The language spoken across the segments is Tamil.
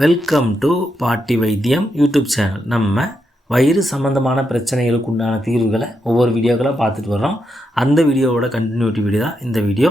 வெல்கம் டு பாட்டி வைத்தியம் யூடியூப் சேனல் நம்ம வயிறு சம்மந்தமான பிரச்சனைகளுக்கு உண்டான தீர்வுகளை ஒவ்வொரு வீடியோக்களாக பார்த்துட்டு வர்றோம். அந்த வீடியோவோட கண்டினியூட்டி வீடியோ தான் இந்த வீடியோ.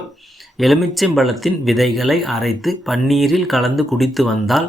எலுமிச்சம்பழத்தின் விதைகளை அரைத்து பன்னீரில் கலந்து குடித்து வந்தால்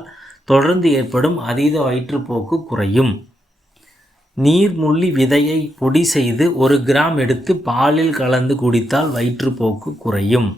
தொடர்ந்து ஏற்படும் அதீத வயிற்றுப்போக்கு குறையும். நீர்முள்ளி விதையை பொடி செய்து ஒரு கிராம் எடுத்து பாலில் கலந்து குடித்தால் வயிற்றுப்போக்கு குறையும்.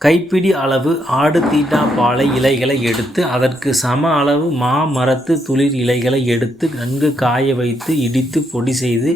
கைப்பிடி அளவு ஆடு தீட்டா பாலை இலைகளை எடுத்து அதற்கு சம அளவு மா மரத்து துளிர் இலைகளை எடுத்து நன்கு காய வைத்து இடித்து பொடி செய்து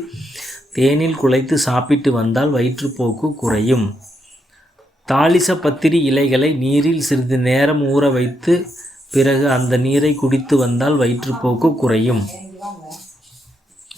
தேனில் குழைத்து சாப்பிட்டு வந்தால் வயிற்றுப்போக்கு குறையும். தாளிசப்பத்திரி இலைகளை நீரில் சிறிது நேரம் ஊற வைத்து பிறகு அந்த நீரை குடித்து வந்தால் வயிற்றுப்போக்கு குறையும்.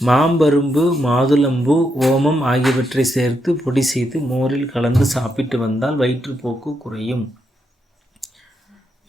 மாம்பரும்பு மாதுளம்பூ ஓமம் ஆகியவற்றை சேர்த்து பொடி செய்து மோரில் கலந்து சாப்பிட்டு வந்தால் வயிற்றுப்போக்கு குறையும்.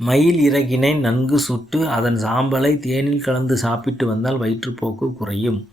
மயில் இறகினை நன்கு சுட்டு அதன் சாம்பலை தேனில் கலந்து சாப்பிட்டு வந்தால் வயிற்றுப்போக்கு குறையும்.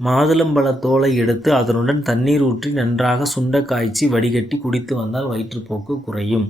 மாதுளம்பழ தோலை எடுத்து அதனுடன் தண்ணீர் ஊற்றி நன்றாக சுண்ட காய்ச்சி வடிகட்டி குடித்து வந்தால் வயிற்றுப்போக்கு குறையும்.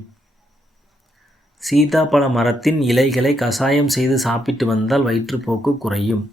சீதாப்பழ மரத்தின் இலைகளை கசாயம் செய்து சாப்பிட்டு வந்தால் வயிற்றுப்போக்கு குறையும்.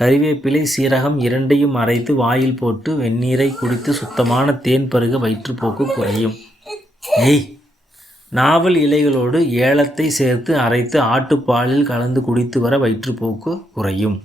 கறிவேப்பிலை சீரகம் இரண்டையும் அரைத்து வாயில் போட்டு வெந்நீரை குடித்து சுத்தமான தேன் பருக வயிற்றுப்போக்கு குறையும். ஏய் நாவல் இலைகளோடு ஏலத்தை சேர்த்து அரைத்து ஆட்டுப்பாலில் கலந்து குடித்து வர வயிற்றுப்போக்கு குறையும்.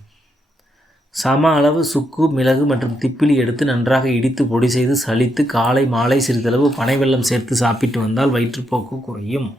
சம அளவு சுக்கு மிளகு மற்றும் திப்பிலி எடுத்து நன்றாக இடித்து பொடி செய்து சலித்து காலை மாலை சிறிதளவு பனைவெல்லம் சேர்த்து சாப்பிட்டு வந்தால் வயிற்றுப்போக்கு குறையும்.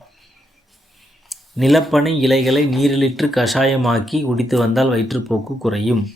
நிலப்பனை இலைகளை நீரிலிட்டு கஷாயமாக்கி குடித்து வந்தால் வயிற்றுப்போக்கு குறையும்.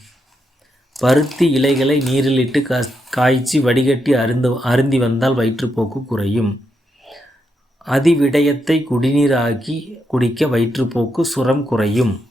பருத்தி இலைகளை நீரிலிட்டு க காய்ச்சி வடிகட்டி அருந்து அருந்தி வந்தால் வயிற்றுப்போக்கு குறையும். அதிவிடயத்தை குடிநீராக்கி குடிக்க வயிற்றுப்போக்கு சுரம் குறையும்.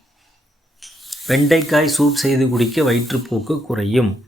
வெண்டைக்காய் சூப் செய்து குடிக்க வயிற்றுப்போக்கு குறையும்.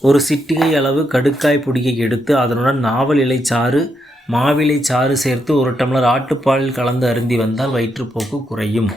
ஒரு சிட்டிகை அளவு கடுக்காய் பொடியை எடுத்து அதனுடன் நாவல் இலைச்சாறு மாவிலை சாறு சேர்த்து ஒரு டம்ளர் ஆட்டுப்பாலில் கலந்து அருந்தி வந்தால் வயிற்றுப்போக்கு குறையும்.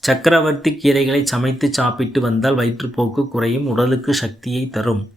சக்கரவர்த்தி கீரைகளை சமைத்து சாப்பிட்டு வந்தால் வயிற்றுப்போக்கு குறையும் உடலுக்கு சக்தியை தரும்.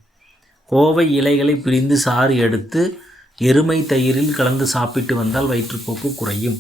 கோவை இலைகளை பிரிந்து சாறு எடுத்து எருமை தயிரில் கலந்து சாப்பிட்டு வந்தால் வயிற்றுப்போக்கு குறையும்.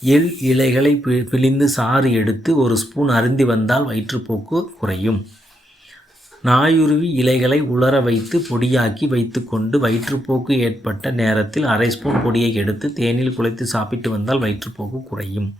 எள் இலைகளை பி பிழிந்து சாறு எடுத்து ஒரு ஸ்பூன் அருந்தி வந்தால் வயிற்றுப்போக்கு குறையும். நாயுருவி இலைகளை உலர வைத்து பொடியாக்கி வைத்துக்கொண்டு வயிற்றுப்போக்கு ஏற்பட்ட நேரத்தில் அரை ஸ்பூன் பொடியை எடுத்து தேனில் குழைத்து சாப்பிட்டு வந்தால் வயிற்றுப்போக்கு குறையும்.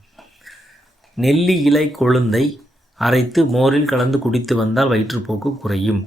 நெல்லி இலை கொழுந்தை அரைத்து மோரில் கலந்து குடித்து வந்தால் வயிற்றுப்போக்கு குறையும்.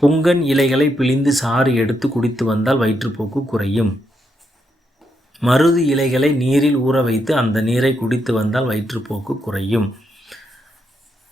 புங்கன் இலைகளை பிழிந்து சாறு எடுத்து குடித்து வந்தால் வயிற்றுப்போக்கு குறையும். மருது இலைகளை நீரில் ஊற வைத்து அந்த நீரை குடித்து வந்தால் வயிற்றுப்போக்கு குறையும்.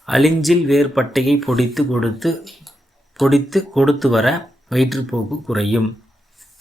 அழிஞ்சில் வேர்பட்டையை பொடித்து கொடுத்து பொடித்து கொடுத்து வர வயிற்றுப்போக்கு குறையும்.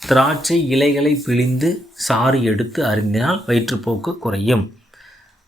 திராட்சை இலைகளை பிழிந்து சாறு எடுத்து அருந்தினால் வயிற்றுப்போக்கு குறையும்.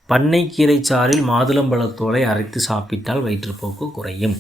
பண்ணைக்கீரை சாறில் மாதுளம்பழத்தோலை அரைத்து சாப்பிட்டால் வயிற்றுப்போக்கு குறையும்.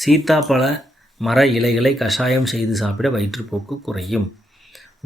சீத்தாப்பழ மர இலைகளை கஷாயம் செய்து சாப்பிட வயிற்றுப்போக்கு குறையும்.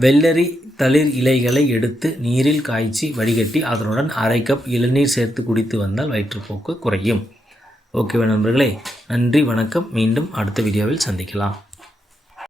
வெள்ளரி தளிர் இலைகளை எடுத்து நீரில் காய்ச்சி வடிகட்டி அதனுடன் அரை கப் இளநீர் சேர்த்து குடித்து வந்தால் வயிற்றுப்போக்கு குறையும். ஓகேவா நண்பர்களே. நன்றி வணக்கம். மீண்டும் அடுத்த வீடியோவில் சந்திக்கலாம்.